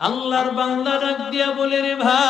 আল্লাহর বাংলা ডাক দিয়া বলে, রে ভাই,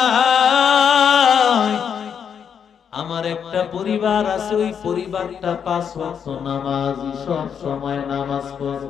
আমার একটা পরিবার আছে, ওই পরিবারটা পাঁচ ওয়াক্ত নামাজ, সব সময় নামাজ পড়ে।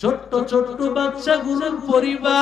ছোট্ট ছোট্ট বাচ্চা বাচ্চাগুলোর পরিবার,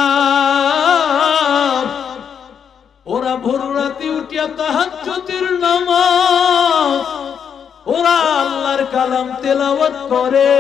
ওরা ভোর রাতে উঠিয়া তাহার তাহাজ্জুদের নামাজ, ওরা আল্লাহর কালাম তেলাওয়াত করে।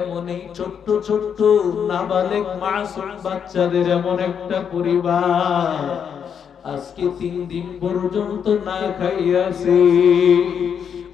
এমন এই ছোট্ট ছোট্ট নাবালেক মাসুম বাচ্চাদের এমন একটা পরিবার। আজকে তিন দিন পর্যন্ত না খাইয়াছে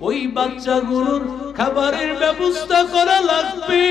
ওই বাচ্চাগুলোর খাবারের ব্যবস্থা করা লাগবে।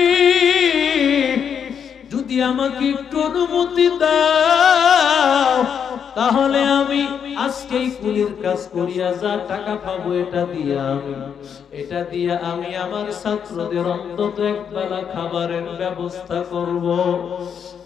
যদি আমাকে একটু অনুমতি দাও তাহলে আমি আজকেই কুলির কাজ করিয়া যা টাকা পাবো এটা দিয়ে আমি, এটা দিয়ে আমি আমার ছাত্রদের অন্তত একবেলা খাবারের ব্যবস্থা করব।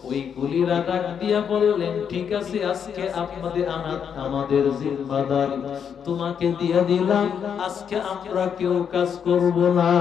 ওই কুলিরা ডাক দিয়া বললেন, ঠিক আছে, আজকে আপনাদের আনাত, আমাদের জিম্মাদারি, তোমাকে দিয়ে দিলাম, আজকে আমরা কেউ কাজ করব না।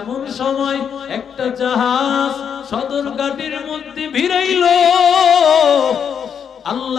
এমন সময় একটা জাহাজ সদর ঘাটের মধ্যে ভিড়াইল।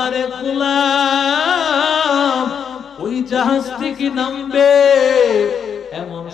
আল্লাহরে গোলাম ওই জাহাজ থেকে নামবে?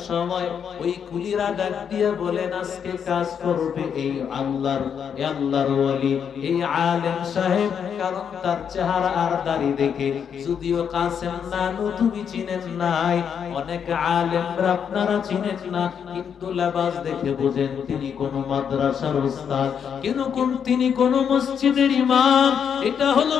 সময় ওই কুলিরা ডাক দিয়ে বলেন, আজকে কাজ করবে এই আল্লাহর এই আল্লাহর ওলি এই আলেম সাহেব। কারণ তার চেহারা আর দাড়ি দেখে যদিও কাসেম নানু তুমি চিনেন নাই, অনেক আলেমরা আপনারা চিনেন না, কিন্তু লেবাস দেখে বুঝেন তিনি কোন মাদ্রাসার উস্তাদ কেন কোন তিনি কোন মসজিদের ইমাম, এটা হলো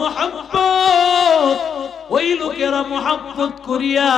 মোহাম্মত ওই লোকেরা মোহাম্মত করিয়া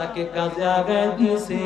তাকে কাজে আগায় দিয়েছে।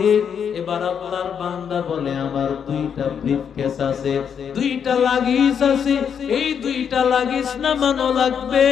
এবার আপনার বান্দা বলে, আমার দুইটা ব্রিফকেস আছে, দুইটা লাগিস আছে, এই দুইটা লাগিস নামানো লাগবে।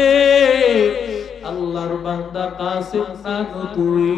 আল্লাহর বান্দা কাসিম নানু তুই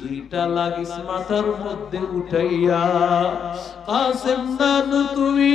দুইটা লাগিস মাথার মধ্যে উঠাইয়া কাসিম নানু তুই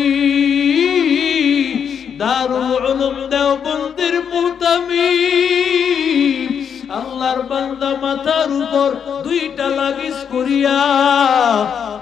দারুল উলুম দেওবন্দের মুতামি আল্লাহর বান্দা মাথার উপর দুইটা লাগিস করিয়া,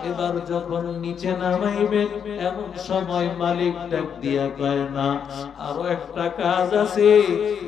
এবার যখন নিচে নামাইবেন এমন সময় মালিক ডাক দিয়া কয়, না, আরও একটা কাজ আছে,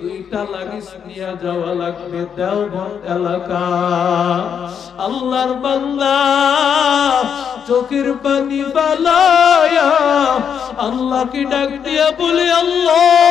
দুইটা লাগিস নিয়ে যাওয়া লাগবে দেওবন্দ এলাকা। আল্লাহর বান্দা চোখের পানি বালায়া আল্লাহকে ডাক দিয়া বলে, আল্লাহ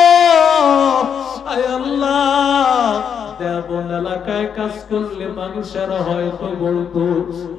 এলাকায় কাজ করলে মানুষেরা হয়তো বলতো,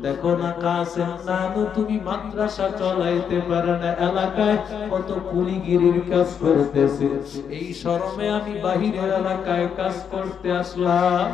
দেখো না কাসেম নানু তুমি মাদ্রাসা চলাইতে পারে না, এলাকায় কত কুলিগিরির কাজ করতেছে। এই শরমে আমি বাহিরের এলাকায় কাজ করতে আসলাম।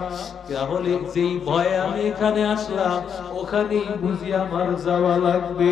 তাহলে যেই ভয়ে আমি এখানে আসলাম, ওখানেই বুঝি আমার যাওয়া লাগবে।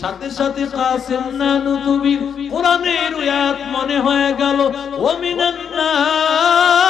সাথে সাথে কাসেম নানু তুমি কোরআনের আয়াত মনে হয়ে গেল ও মিনান নাস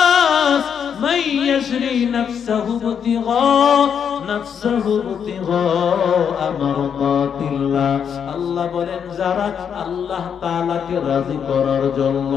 من يشري نفسه ابتغاء نفسه ابتغاء مرضات الله আল্লাহ বলেন যারা আল্লাহ তাআলাকে রাজি করার জন্য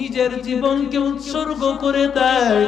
নিজের জীবনকে উৎসর্গ করে দেয়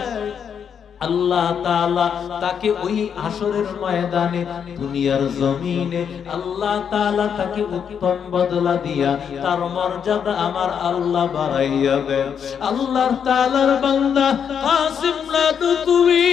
আল্লাহ তাআলা তাকে ওই আসরের ময়দানে দুনিয়ার জমিনে আল্লাহ তাআলা তাকে উত্তম বদলা দিয়া তার মর্যাদা আমার আল্লাহ বাড়াইয়া দেন। আল্লাহ তাআলার বান্দা কাসিম না তুমি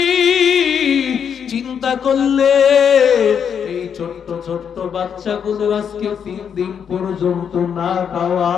চিন্তা করলে ছোট্ট ছোট্ট বাচ্চাগুলো আজকে তিন দিন পর্যন্ত না খাওয়া।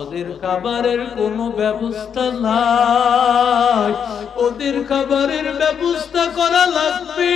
ওদের খাবারের কোনো ব্যবস্থা নাই। ওদের খাবারের ব্যবস্থা করা লাগবে।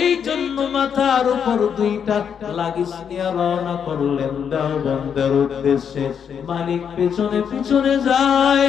এই জন্য মাথার উপর দুইটা লাগিস নিয়ে রওনা করলেন দেওবন্দের উদ্দেশ্যে। মালিক পেছনে পিছনে যায়।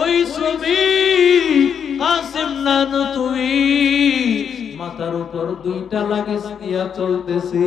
ওই শ্রমিক কাসিম নানু, তুই উপর দুইটা লাগিস দিয়া চলতেছে।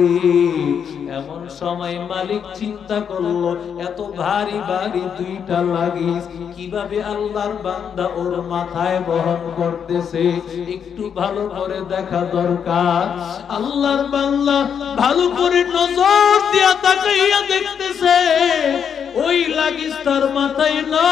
এমন সময় মালিক চিন্তা করল, এত ভারী ভারী দুইটা লাগিস, কীভাবে আল্লাহর বান্দা ওর মাথায় বহন করতেছে? একটু ভালো করে দেখা দরকার। আল্লাহর বান্দা ভালো করে নজর দিয়া তাকাইয়া দেখতেছে। ওই লাগিস তার মাথায় না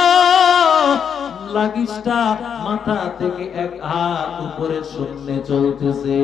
লাগিসটা মাথা থেকে এক হাত উপরে শূন্য চলতেছে।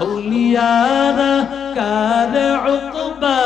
আউলিয়ারা কার উকবা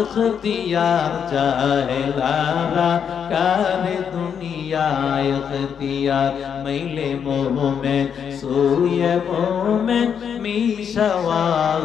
ইখতিয়ার জাহেলারা কার দুনিয়া ইখতিয়ার মাইলে মোমেন, সুয়ে মোমেন মিশাওয়ার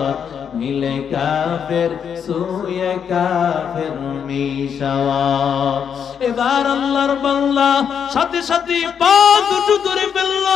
মিলে কাফের সুয়ে কাফের মিশাওয়ার এবার আল্লাহর বাংলা সাথে সাথে পা দুটো ধরে ফেলল।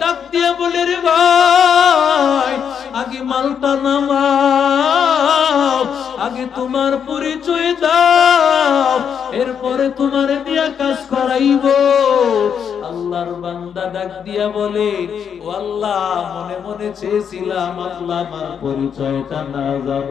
ডাক দিয়ে বলে, রে ভাই, আগে মালটা নামাও, আগে তোমার পরিচয় দাও, এরপরে তোমার দিয়া কাজ করাইব। ডাক দিয়া বলে, ও আল্লাহ, মনে মনে চেয়েছিলাম আল্লাহ আমার পরিচয়টা না যাব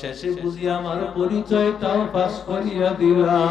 শেষে বুঝি আমার পরিচয়টাও পাস করিয়া দিলা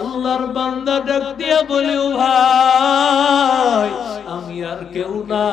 আল্লাহর বান্দা ডাক দিয়া বলে, ও ভাই, আমি আর কেউ না।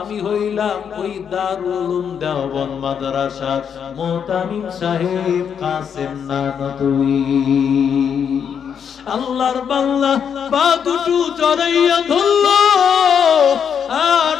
আমি হইলাম ওই দারুল দেওবন মাদ্রাসা মোতামিম সাহেব কাসেম নানতুই। আল্লাহর বাংলা পা দুটু জড়াইয়া ধরল।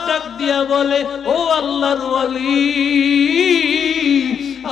ডাক দিয়া বলে, ও আল্লাহর ওয়ালি,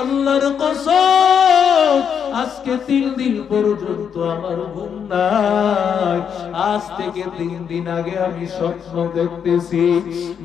আল্লাহর কসম, আজকে তিন দিন পর্যন্ত আমার ঘুম নাই। আজ থেকে তিন দিন আগে আমি স্বপ্ন দেখতেছি।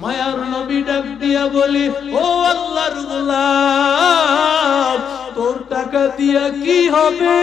মায়ার নবী ডাক দিয়া বলে, ও আল্লাহর গোলাম, তোর টাকা দিয়া কি হবে?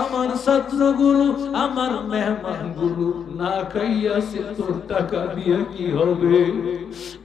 আমার ছাত্রগুলো আমার মেহমান মেহমানগুলো না খাইয়াছে তোর টাকা দিয়া কি হবে?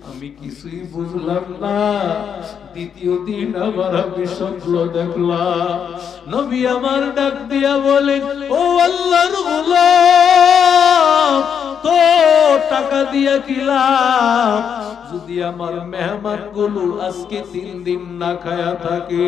আমি কিছুই বুঝলাম না। দ্বিতীয় দিন আবার আমি স্বপ্ন দেখলাম। নবী আমার ডাক দিয়া বলেন, ও আল্লাহর গোলাম তো টাকা দিয়া কিলাম যদি আমার মেহমানগুলো আজকে তিন দিন না খায়া থাকে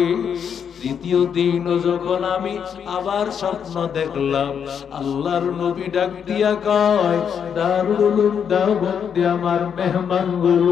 তৃতীয় দিন যখন আমি আবার স্বপ্ন দেখলাম, আল্লাহর নবী ডাক দিয়া কয়, দারুল উলুম দেওবন্দে আমার মেহমানগুলো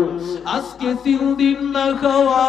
আজকে তিন দিন না খাওয়া,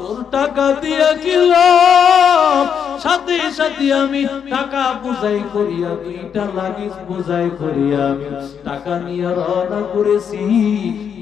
তোর টাকা দিয়া কিলাম সাথে সাথে আমি টাকা বুঝাই করিয়া, দুইটা লাগিস বুঝাই করিয়া আমি টাকা নিয়ে রওনা করেছি।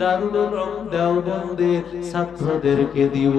দারুল রং দেওবন্দের ছাত্রদেরকে দিব।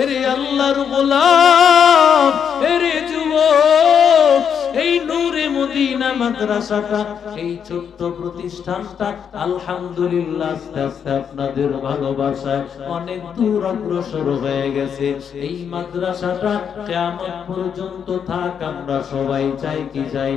এরে আল্লাহর গোলাম, এরে যুবক, এই নূরে মদিনা মাদ্রাসাটা, এই ছোট্ট প্রতিষ্ঠানটা, আলহামদুলিল্লাহ আস্তে আপনাদের ভালোবাসায় অনেক দূর অগ্রসর হয়ে গেছে। এই মাদ্রাসাটা কেমন পর্যন্ত থাক, আমরা সবাই চাই কি চাই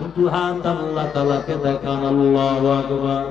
আল্লাহ তালাকে দেখান, আল্লাহ আকবার।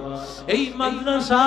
এই মাদ্রাসা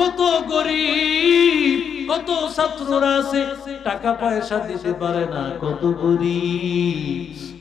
কত গরিব, কত ছাত্ররা আছে, টাকা পয়সা দিতে পারে না, কত গরিব।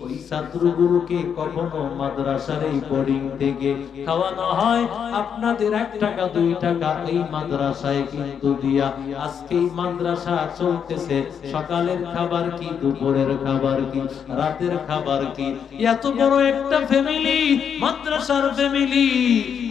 কখনো মাদ্রাসার এই বোর্ডিং থেকে খাওয়ানো হয়। আপনাদের এক টাকা, দুই টাকা এই মাদ্রাসায় কিন্তু দিয়া আজকে এই মাদ্রাসা চলতেছে। সকালের খাবার কি, দুপুরের খাবার কি, রাতের খাবার কি? এত বড় একটা ফ্যামিলি মাদ্রাসার ফ্যামিলি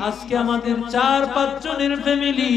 আজকে আমাদের চার, পাঁচ জনের ফ্যামিলি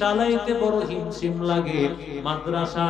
চালাইতে বড় হিমশিম লাগে। মাদ্রাসা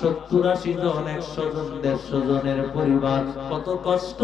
সত্তর আশি জন, একশো জন, দেড়শো জনের পরিবার। কত কষ্ট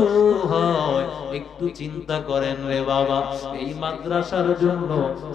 হয়। একটু চিন্তা করেন রে বাবা, এই মাদ্রাসার জন্য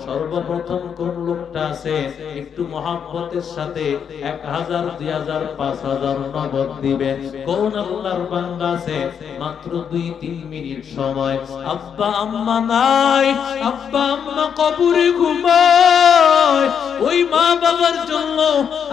সর্বপ্রথম কোন লোকটা আছে? একটু মহাব্বতের সাথে এক হাজার, দুই হাজার, পাঁচ হাজার নগদ দিবে কোন আল্লাহর বান্দা আছে? মাত্র দুই, তিন মিনিট সময়। আব্বা, আম্মা নাই। আব্বা, আম্মা কবরে ঘুমায়। ওই মা বাবার জন্য,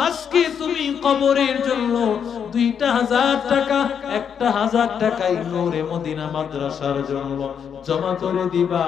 আজকে তুমি কবরের জন্য দুইটা হাজার টাকা, একটা হাজার টাকাই মদিনা মাদ্রাসার জন্য জমা করে দিবা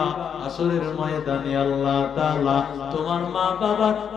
আসরের ময়দানে আল্লাহ তাআলা। তোমার মা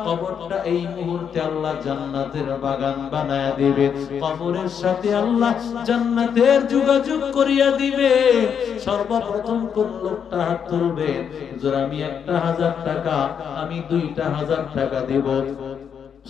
কবরটা এই মুহূর্তে আল্লাহ জান্নাতের বাগান দিবে। কবরের সাথে আল্লাহ জান্নাতের যোগাযোগ করিয়া দিবে। সর্বপ্রথম কোন লোকটা হাত তুলবে? আমি একটা হাজার টাকা, আমি দুইটা হাজার টাকা দেব।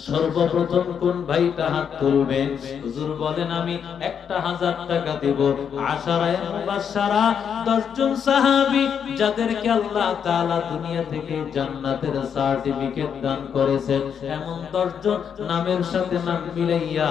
সর্বপ্রথম কোন ভাইটা হাত তুলবে? হুজুর বলেন, আমি একটা হাজার টাকা দেব। আশারায় মুবাশশারা দশজন সাহাবী যাদেরকে আল্লাহ তাআলা দুনিয়া থেকে জান্নাতের সার্টিফিকেট দান করেছেন, এমন দশজন নামের সাথে নাম মিলাইয়া